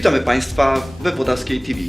Witamy Państwa we Włodarskiej TV.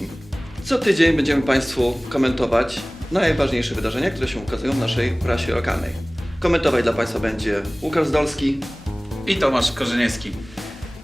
Co tydzień będziemy Państwu komentować najważniejsze wydarzenia, które się ukazują w naszej prasie lokalnej. Komentować dla Państwa będzie Łukasz Zdolski. i Tomasz Korzeniewski.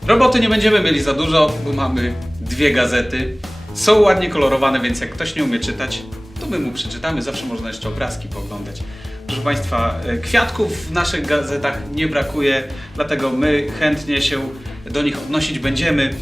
Roboty nie będziemy mieli za dużo, bo mamy dwie gazety. Są ładnie kolorowane, więc jak ktoś nie umie czytać, to my mu przeczytamy. Zawsze można jeszcze obrazki pooglądać. Proszę Państwa, e, kwiatków w naszych gazetach nie brakuje, dlatego my chętnie się do nich odnosić będziemy.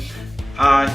A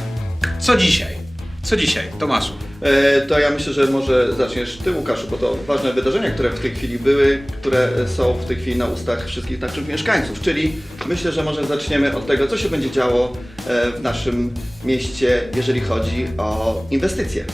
co dzisiaj? Co dzisiaj, Tomaszu? E, To ja myślę, że może zaczniesz Ty Łukaszu, bo to ważne wydarzenia, które w tej chwili były, które są w tej chwili na ustach wszystkich naszych mieszkańców. Czyli myślę, że może zaczniemy od tego, co się będzie działo e, w naszym mieście, jeżeli chodzi o inwestycje.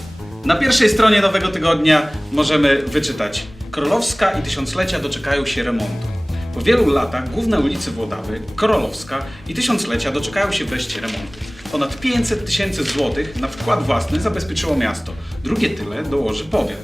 Na pierwszej stronie nowego tygodnia możemy wyczytać Królowska i Tysiąclecia doczekają się remontu. Po wielu latach główne ulice Włodawy, Korolowska i Tysiąclecia doczekają się wreszcie remontu. Ponad 500 tysięcy złotych na wkład własny zabezpieczyło miasto. Drugie tyle dołoży powiat,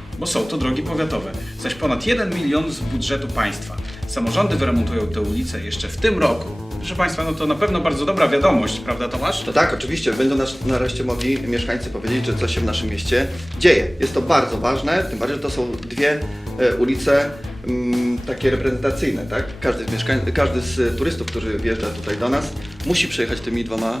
bo są to drogi powiatowe, zaś ponad 1 milion z budżetu państwa. Samorządy wyremontują te ulice jeszcze w tym roku. Proszę Państwa, no to na pewno bardzo dobra wiadomość, prawda Tomasz? To tak, oczywiście, będą nas nareszcie mogli mieszkańcy powiedzieć, że coś się w naszym mieście dzieje. Jest to bardzo ważne, tym bardziej, że to są dwie e, ulice mm, takie reprezentacyjne, tak? Każdy z, mieszkań- każdy z turystów, który wjeżdża tutaj do nas, musi przejechać tymi dwoma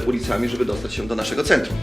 e, ulicami, żeby dostać się do naszego centrum.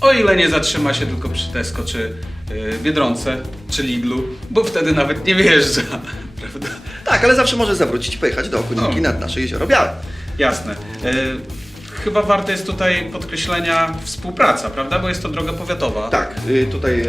O ile nie zatrzyma się tylko przy Tesco czy yy, Biedronce, czy Lidlu, bo wtedy nawet nie wjeżdża, prawda? Tak, ale zawsze może zawrócić i pojechać do Okuniki No. nad nasze Jezioro Białe. Jasne. Yy, chyba warte jest tutaj podkreślenia współpraca, prawda? Bo jest to droga powiatowa. Tak, y, tutaj e,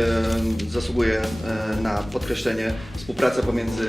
zasługuje e, na podkreślenie współpraca pomiędzy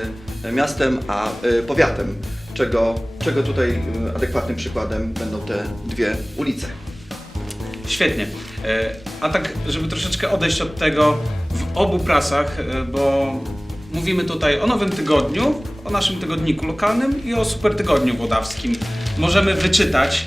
miastem a e, powiatem, czego, czego tutaj adekwatnym przykładem będą te dwie ulice. Świetnie. E, A tak, żeby troszeczkę odejść od tego w obu prasach, e, bo mówimy tutaj o nowym tygodniu, o naszym tygodniku lokalnym i o super tygodniu włodawskim. Możemy wyczytać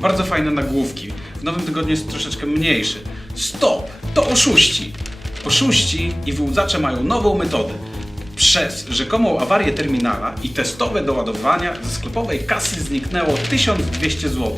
bardzo fajne nagłówki. W nowym tygodniu jest troszeczkę mniejszy. Stop! To oszuści! Oszuści i wyłudzacze mają nową metodę. Przez rzekomą awarię terminala i testowe doładowania ze sklepowej kasy zniknęło 1200 zł.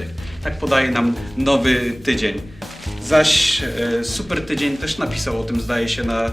Tak podaje nam nowy tydzień. Zaś e, super tydzień też napisał o tym, zdaje się, na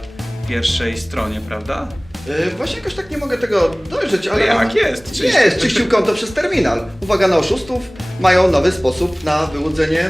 pierwszej stronie, prawda? E, Właśnie jakoś tak nie mogę tego dojrzeć, ale... Jak jest? Czyś- Jest, czyścił konto przez terminal. Uwaga na oszustów, mają nowy sposób na wyłudzenie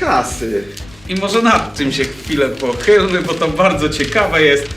kasy. I może nad tym się chwilę pochylmy, bo to bardzo ciekawe jest. E,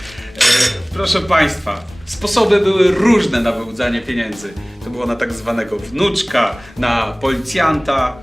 proszę Państwa, sposoby były różne na wyłudzanie pieniędzy. To było na tak zwanego wnuczka, na policjanta.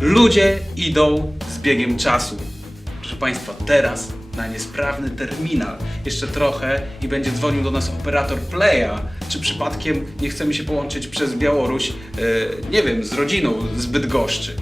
Ludzie idą z biegiem czasu. Proszę Państwa, teraz na niesprawny terminal. Jeszcze trochę i będzie dzwonił do nas operator Playa. Czy przypadkiem nie chcemy się połączyć przez Białoruś, e, nie wiem, z rodziną z Bydgoszczy.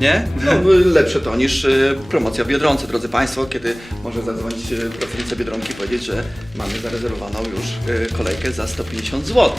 Nie? No, lepsze to niż e, promocja Biedronce, drodzy Państwo, kiedy może zadzwonić e, pracownica Biedronki i powiedzieć, że mamy zarezerwowaną już e, kolejkę za 150 zł.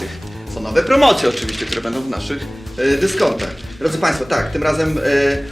Są nowe promocje oczywiście, które będą w naszych e, dyskontach. Drodzy Państwo, tak, tym razem e,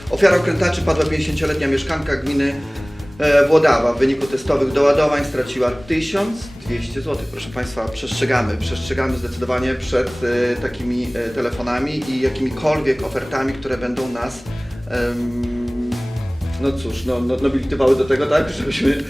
ofiarą krętaczy padła 50-letnia mieszkanka gminy Włodawa. W wyniku testowych doładowań straciła 1200 zł. Proszę Państwa, przestrzegamy, przestrzegamy zdecydowanie przed e, takimi e, telefonami i jakimikolwiek ofertami, które będą nas no cóż, no, no, nobilitowały do tego, tak, żebyśmy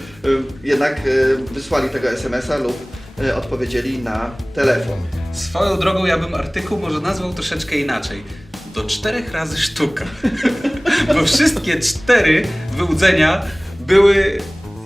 jednak e, wysłali tego SMS-a lub e, odpowiedzieli na telefon. Swoją drogą ja bym artykuł może nazwał troszeczkę inaczej. Do czterech razy sztuka. Bo wszystkie cztery wyłudzenia były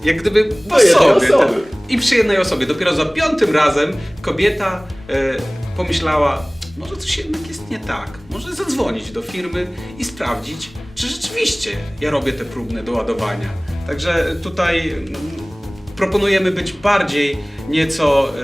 jak gdyby po jednej sobie. osoby. tak. I przy jednej osobie. Dopiero za piątym razem kobieta e, pomyślała, może coś jednak jest nie tak. Może zadzwonić do firmy i sprawdzić, czy rzeczywiście ja robię te próbne doładowania. Także tutaj mm, proponujemy być bardziej nieco e,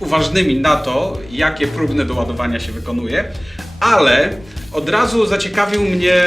uważnymi na to, jakie próbne doładowania się wykonuje, ale od razu zaciekawił mnie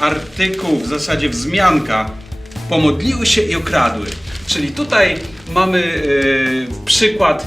artykuł, w zasadzie wzmianka, pomodliły się i okradły. Czyli tutaj mamy e, przykład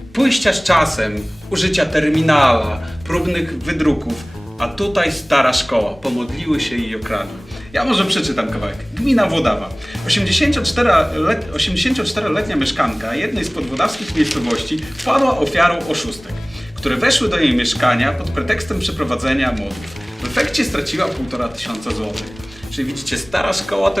pójścia z czasem, użycia terminala, próbnych wydruków, a tutaj stara szkoła, pomodliły się i okradły. Ja może przeczytam kawałek. Gmina Włodawa. 84-let, 84-letnia mieszkanka jednej z podwodawskich miejscowości padła ofiarą oszustek, które weszły do jej mieszkania pod pretekstem przeprowadzenia modów. W efekcie straciła półtora tysiąca złotych. Czyli widzicie, stara szkoła to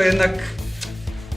jednak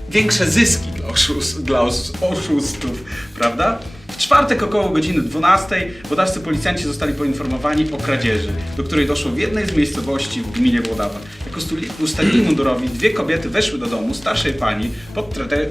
większe zyski dla, oszust, dla os- oszustów, prawda? W czwartek około godziny 12 włodawscy policjanci zostali poinformowani o kradzieży, do której doszło w jednej z miejscowości w gminie Włodawa. Jak ustalili mundurowi, dwie kobiety weszły do domu starszej pani pod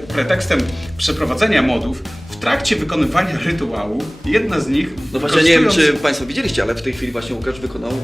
pretekstem przeprowadzenia modów. W trakcie wykonywania rytuału jedna z nich, No właśnie nie wiem, czy wykorzystując- Państwo widzieliście, ale w tej chwili właśnie Łukasz wykonał y,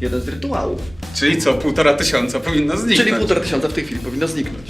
jeden z rytuałów. Czyli co, półtora tysiąca powinno zniknąć. Czyli półtora tysiąca w tej chwili powinno zniknąć.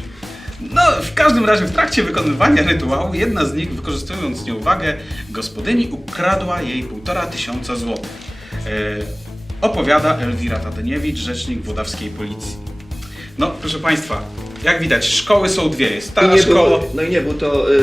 No, w każdym razie w trakcie wykonywania rytuału jedna z nich, wykorzystując nieuwagę gospodyni, ukradła jej półtora tysiąca złotych. E, opowiada Elwira Tadeniewicz, rzecznik włodawskiej policji. No, proszę Państwa, jak widać, szkoły są dwie. Jest I stara nie szkoła. był, no i nie był to y,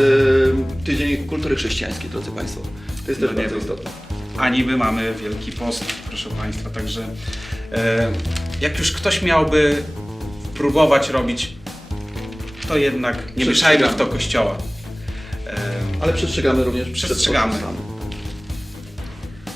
tydzień kultury chrześcijańskiej, drodzy Państwo. To jest No też nie bardzo istotne. a niby mamy Wielki Post, proszę Państwa. Także e, jak już ktoś miałby próbować robić, to jednak nie mieszajmy w to kościoła. E, Ale przestrzegamy również Przestrzegamy.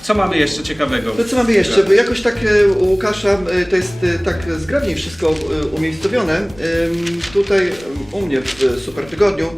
Co mamy jeszcze ciekawego? To co mamy jeszcze? Bo jakoś tak e, u Łukasza e, to jest e, tak zgrabnie wszystko e, umiejscowione. Ym, Tutaj u mnie w e, Super Tygodniu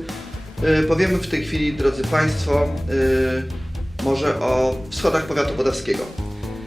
e, powiemy w tej chwili, drodzy Państwo, e, może o wschodach powiatu wodawskiego.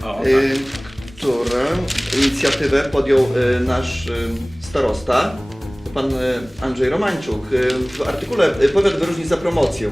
O, tak. które inicjatywę podjął nasz starosta, pan Andrzej Romańczuk. W artykule Powiat wyróżni za promocję.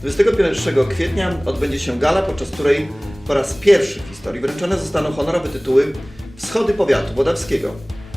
21 kwietnia odbędzie się gala, podczas której po raz pierwszy w historii wręczone zostaną honorowe tytuły Wschody Powiatu Wodawskiego.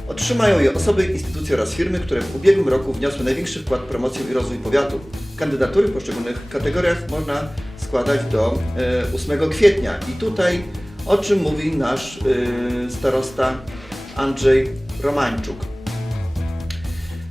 Otrzymają je osoby, instytucje oraz firmy, które w ubiegłym roku wniosły największy wkład w promocję i rozwój powiatu. Kandydatury w poszczególnych kategoriach można składać do e, 8 kwietnia. I tutaj o czym mówi nasz e, starosta Andrzej Romańczuk.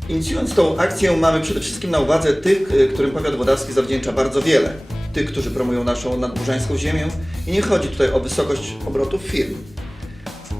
Inicjując tą akcję mamy przede wszystkim na uwadze tych, y, którym powiat wodawski zawdzięcza bardzo wiele. Tych, którzy promują naszą nadburzańską ziemię i nie chodzi tutaj o wysokość obrotów firm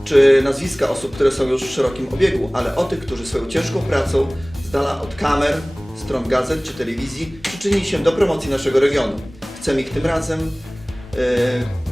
czy nazwiska osób, które są już w szerokim obiegu, ale o tych, którzy swoją ciężką pracą z dala od kamer, stron gazet czy telewizji przyczynili się do promocji naszego regionu. Chcemy ich tym razem e,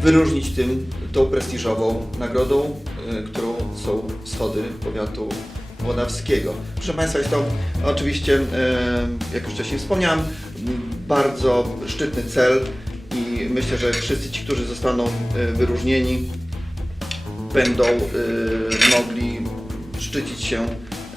wyróżnić tym, tą prestiżową nagrodą, e, którą są schody powiatu włodawskiego. Proszę Państwa, jest to oczywiście, e, jak już wcześniej wspomniałem, bardzo szczytny cel i myślę, że wszyscy ci, którzy zostaną e, wyróżnieni, będą mogli szczycić się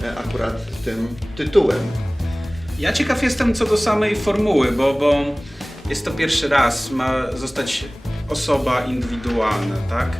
y, akurat tym tytułem. Ja ciekaw jestem co do samej formuły, bo, bo jest to pierwszy raz, ma zostać osoba indywidualna, tak?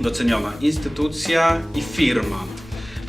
Doceniona. Instytucja i firma.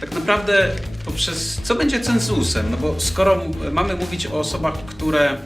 Tak naprawdę poprzez co będzie cenzusem? No bo skoro mamy mówić o osobach, które, e,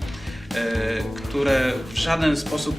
które w żaden sposób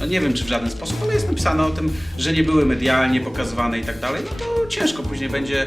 no nie wiem czy w żaden sposób, ale jest napisane o tym, że nie były medialnie pokazywane i tak dalej, no to ciężko później będzie e,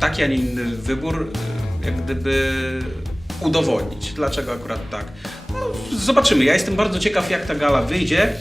taki, a nie inny wybór e, jak gdyby udowodnić. Dlaczego akurat tak? No, zobaczymy. Ja jestem bardzo ciekaw jak ta gala wyjdzie.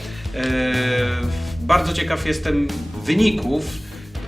E, bardzo ciekaw jestem wyników,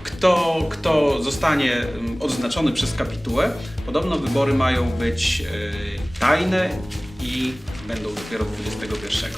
kto, kto zostanie mm, odznaczony przez kapitułę. Podobno wybory mają być e, tajne i będą dopiero 21.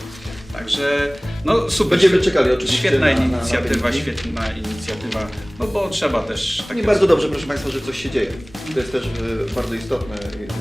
Także no super. Będziemy czekali oczywiście Świetna na- na- na inicjatywa, wyniki. świetna inicjatywa, no bo trzeba też takie bardzo dobrze, proszę Państwa, że coś się dzieje. To jest też y, bardzo istotne,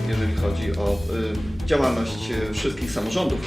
jeżeli chodzi o y, działalność y, wszystkich samorządów.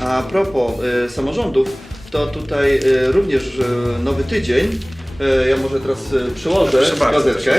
A propos y, samorządów, to tutaj y, również y, nowy tydzień, y, ja może teraz przyłożę Proszę bardzo, gazetkę.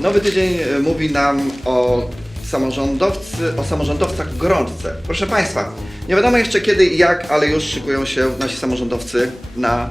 Nowy tydzień mówi nam o samorządowcy, o samorządowcach w gorączce. Proszę Państwa, nie wiadomo jeszcze kiedy i jak, ale już szykują się nasi samorządowcy na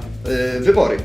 wybory.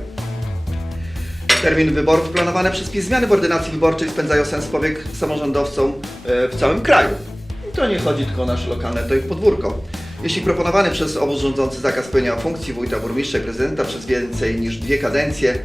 Termin wyborów planowane przez PiS zmiany w ordynacji wyborczej spędzają sens powiek samorządowcom e, w całym kraju. I to nie chodzi tylko o nasze lokalne to ich podwórko. Jeśli proponowany przez obóz rządzący zakaz pełnienia funkcji wójta, burmistrza i prezydenta przez więcej niż dwie kadencje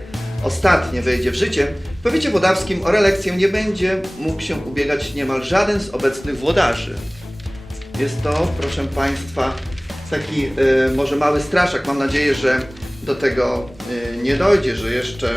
ostatnie wejdzie w życie, w powiecie włodawskim o reelekcję nie będzie mógł się ubiegać niemal żaden z obecnych włodarzy. Jest to, proszę Państwa, taki e, może mały straszak. Mam nadzieję, że do tego e, nie dojdzie, że jeszcze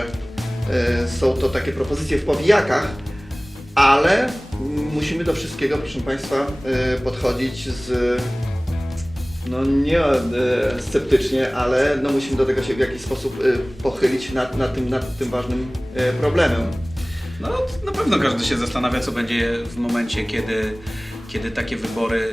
e, są to takie propozycje w powijakach, ale musimy do wszystkiego, proszę Państwa, e, podchodzić z No nie e, sceptycznie, ale no musimy do tego się w jakiś sposób e, pochylić nad, nad, tym, nad tym ważnym e, problemem. No na pewno każdy się zastanawia, co będzie w momencie, kiedy, kiedy takie wybory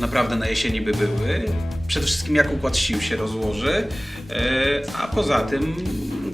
naprawdę na jesieni by były. Przede wszystkim jak układ sił się rozłoży, e, a poza tym,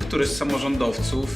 który z samorządowców,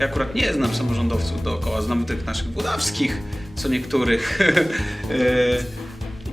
ja akurat nie znam samorządowców dookoła, znam tych naszych włodawskich, co niektórych.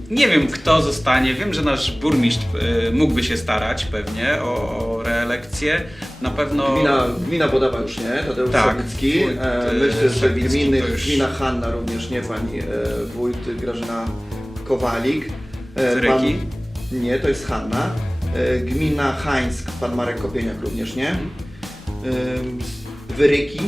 Nie wiem, kto zostanie. Wiem, że nasz burmistrz e, mógłby się starać pewnie o, o reelekcję. Na pewno. Gmina, gmina Bodawa już nie, Tadeusz Tak, Sawicki. wójt, E, e, myślę, że Sawicki gminy, to już- gmina Hanna również nie, pani e, wójt Grażyna Kowalik. E, Wyryki? nie, to jest Hanna. E, gmina Hańsk, pan Marek Kopieniak również nie. E, Wyryki,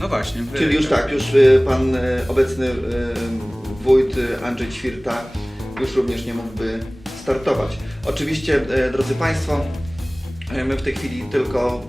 No właśnie. Czyli już tak, już y, pan y, obecny y, wójt y, Andrzej Ćwirta już również nie mógłby startować. Oczywiście, y, drodzy Państwo, y, my w tej chwili tylko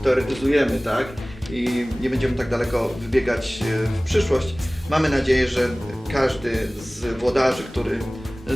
y, teoretyzujemy, tak? I nie będziemy tak daleko wybiegać w przyszłość. Mamy nadzieję, że każdy z włodarzy, który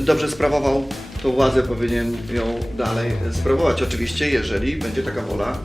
dobrze sprawował tą władzę, powinien ją dalej sprawować. Oczywiście, jeżeli będzie taka wola,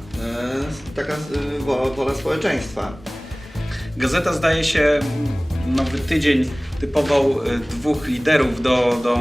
taka wo- wola społeczeństwa. Gazeta zdaje się nowy tydzień typował e, dwóch liderów do, do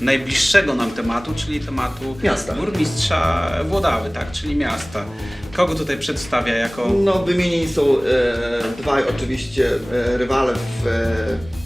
najbliższego nam tematu, czyli tematu Miasta. burmistrza Włodawy, tak, czyli miasta. Kogo tutaj przedstawia jako No, wymienieni są e, dwaj oczywiście e, rywale w e,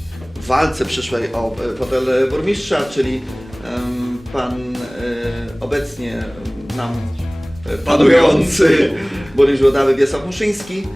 walce przyszłej o e, fotel burmistrza, czyli em, pan e, obecnie nam e, panujący burmistrz Łodawy Wiesław Muszyński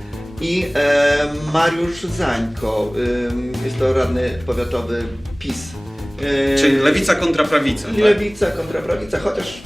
i e, Mariusz Zańko, ym, jest to radny powiatowy PiS. E, czyli lewica kontra prawica. Tak? Lewica kontra prawica, chociaż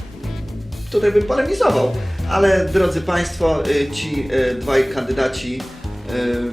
tutaj bym polemizował. Ale drodzy Państwo, y, ci y, dwaj kandydaci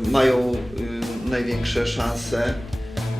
y, mają y, największe szanse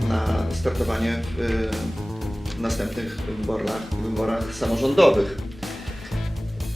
na startowanie w y, następnych wyborach, wyborach samorządowych.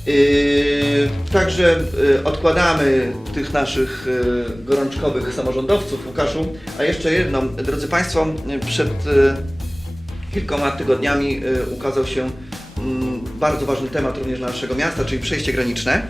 Yy, Także yy, odkładamy tych naszych yy, gorączkowych samorządowców, Łukaszu. A jeszcze jedno, drodzy Państwo, przed kilkoma tygodniami ukazał się mm, bardzo ważny temat również naszego miasta, czyli przejście graniczne.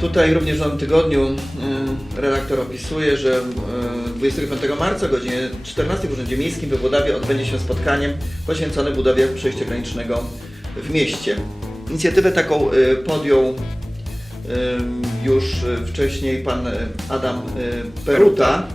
Tutaj również w tym tygodniu yy, redaktor opisuje, że yy, 25 marca o godzinie 14 w Urzędzie Miejskim we Włodawie odbędzie się spotkanie poświęcone budowie przejścia granicznego w mieście. Inicjatywę taką y, podjął y, już y, wcześniej pan Adam Peruta,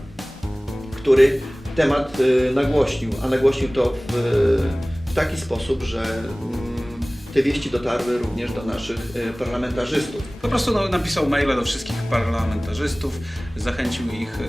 który temat nagłośnił, a nagłośnił to w, taki sposób, że mm, te wieści dotarły również do naszych parlamentarzystów. Po prostu no, napisał maile do wszystkich parlamentarzystów, zachęcił ich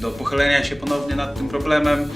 do pochylenia się ponownie nad tym problemem.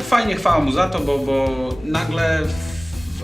Fajnie, chwała mu za to, bo, bo nagle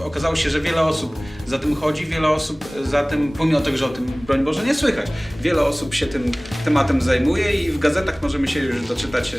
okazało się, że wiele osób za tym chodzi, wiele osób za tym, pomimo tego, że o tym broń Boże nie słychać, wiele osób się tym tematem zajmuje i w gazetach możemy się już doczytać. e,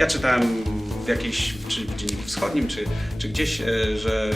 Ja czytałem w jakiejś, czy w Dzienniku Wschodnim, czy, czy gdzieś, e, że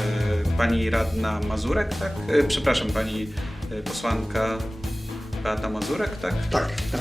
pani radna Mazurek, tak? E, Przepraszam, pani e, posłanka Beata Mazurek, tak? Tak, tak.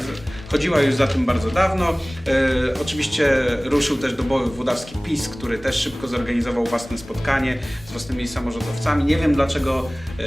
Chodziła już za tym bardzo dawno. E, oczywiście ruszył też do boju włodawski PiS, który też szybko zorganizował własne spotkanie z własnymi samorządowcami. Nie wiem dlaczego e,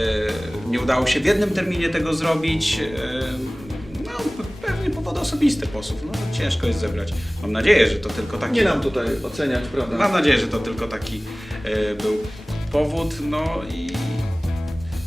nie udało się w jednym terminie tego zrobić. E, no, pewnie powody osobiste posłów. No, ciężko jest zebrać. Mam nadzieję, że to tylko taki... Nie nam tutaj oceniać, prawda? Mam nadzieję, że to tylko taki e, był powód. No i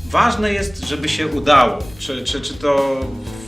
ważne jest, żeby się udało. Czy, czy, czy to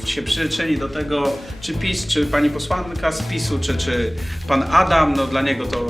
się przyczyni do tego, czy PiS, czy pani posłanka z PiSu, czy, czy pan Adam, no dla niego to e,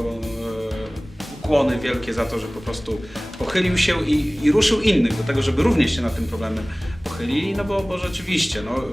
ukłony wielkie za to, że po prostu pochylił się i, i ruszył innych do tego, żeby również się nad tym problemem pochylili, no bo, bo rzeczywiście, no,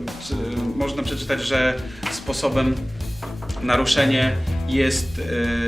można przeczytać, że sposobem naruszenie jest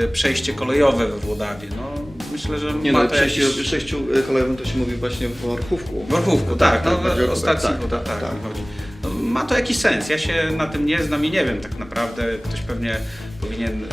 e, przejście kolejowe we Włodawie. No, myślę, że Nie ma no, to jakiś... przejściu kolejowym to się mówi właśnie w Orchówku. W Orchówku, tak, no, bardziej o stacji, tak, tak, tak, tak, tak. chodzi. No, ma to jakiś sens, ja się na tym nie znam i nie wiem tak naprawdę, ktoś pewnie powinien, e,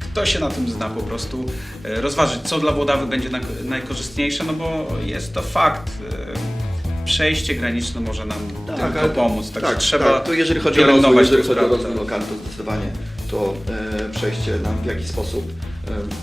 kto się na tym zna po prostu, e, rozważyć, co dla Włodawy będzie najkorzystniejsze, no bo jest to fakt, e, przejście graniczne może nam tylko ale- pomóc, także tak, trzeba tak. To jeżeli chodzi o rozwój, jeżeli chodzi o rozwój lokalny, to zdecydowanie to e, przejście nam w jakiś sposób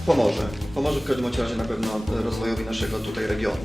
pomoże. Pomoże w każdym razie na pewno rozwojowi naszego tutaj regionu.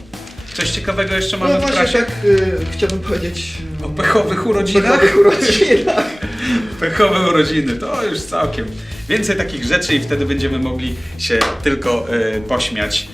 Coś ciekawego jeszcze mamy No w prasie? tak y, chciałbym powiedzieć O pechowych urodzinach? pechowych urodzinach. Pechowe urodziny, to już całkiem. Więcej takich rzeczy i wtedy będziemy mogli się tylko e, pośmiać.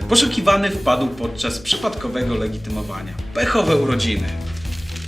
E, poszukiwany wpadł podczas przypadkowego legitymowania. Pechowe urodziny.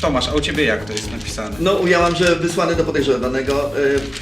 Tomasz, a u Ciebie jak to jest napisane? No ujęłam, że wysłany do podejrzanego,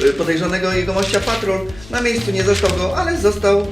y, y, podejrzanego jegomościa patrol na miejscu nie został go, ale został y,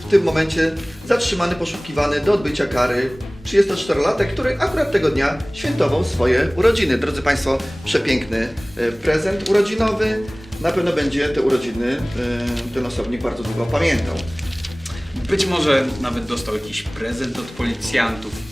w tym momencie zatrzymany, poszukiwany do odbycia kary 34-latek, który akurat tego dnia świętował swoje urodziny. Drodzy Państwo, przepiękny y, prezent urodzinowy. Na pewno będzie te urodziny y, ten osobnik bardzo długo pamiętał. Być może nawet dostał jakiś prezent od policjantów.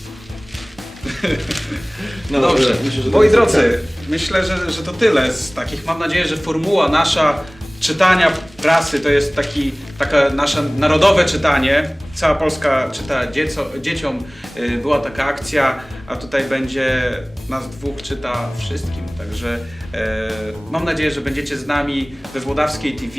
No Dobrze, myślę, że to moi jest drodzy, myślę, że, że to tyle z takich. Mam nadzieję, że formuła nasza czytania prasy to jest taki, taka nasze narodowe czytanie. Cała Polska czyta dzieco, dzieciom, y, była taka akcja, a tutaj będzie nas dwóch czyta wszystkim. Także e, mam nadzieję, że będziecie z nami we Włodawskiej TV.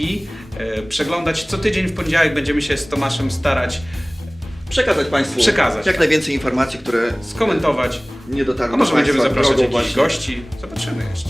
E, przeglądać co tydzień w poniedziałek będziemy się z Tomaszem starać Przekazać Państwu Przekazać. jak najwięcej informacji, które skomentować nie dotarły a może do będziemy Państwa zapraszać drogą jakichś właśnie. gości? Zobaczymy jeszcze.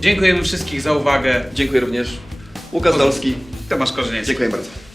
Dziękujemy wszystkich za uwagę. Dziękuję również. Łukasz Dolski. Tomasz Korzeniecki. Dziękuję bardzo.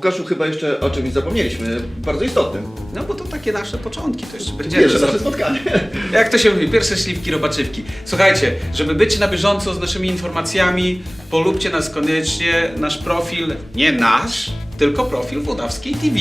Łukaszu, chyba jeszcze o czymś zapomnieliśmy, bardzo istotnym. No bo to takie nasze początki, to jeszcze będzie. Pierwsze nasze spotkanie. Jak to się mówi, pierwsze śliwki robaczywki. Słuchajcie, żeby być na bieżąco z naszymi informacjami, polubcie nas koniecznie, nasz profil, nie nasz, tylko profil Włodawskiej TV.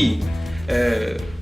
E,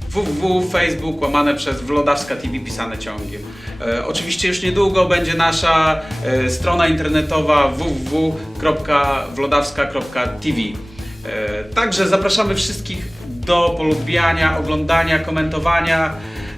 www, Facebook, łamane przez Wlodawska TV, pisane ciągiem. E, oczywiście już niedługo będzie nasza e, strona internetowa www.wlodawska.tv. E, Także zapraszamy wszystkich do polubiania, oglądania, komentowania.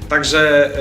Także e,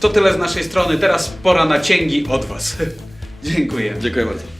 to tyle z naszej strony. Teraz pora na cięgi od Was. Dziękuję. Dziękuję bardzo.